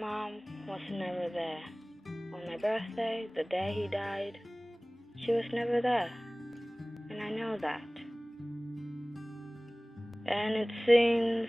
Mom was never there. On my birthday, the day he died, she was never there. And I know that. And it seems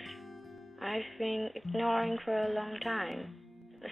I've been ignoring for a long time,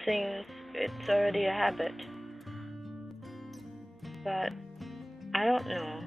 since it's already a habit. But I don't know.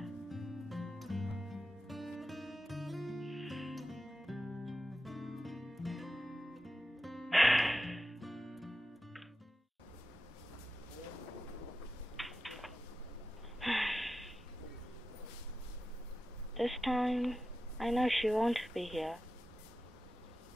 This time, I know she won't be here.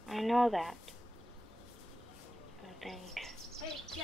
I know that. I think. Hey.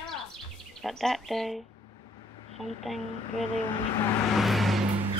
But that day, something really went wrong.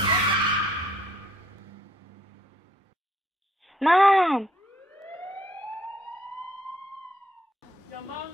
Mom! Your mom.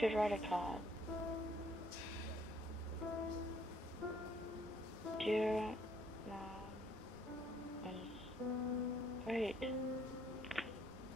Should write a card. Dear Mom, wait,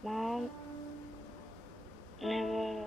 Mom never,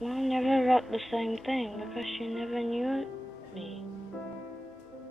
Mom never wrote the same thing because she never knew me.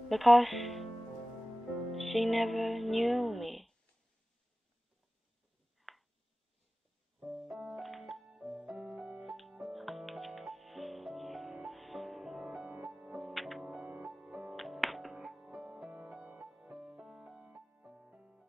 Because she never knew me.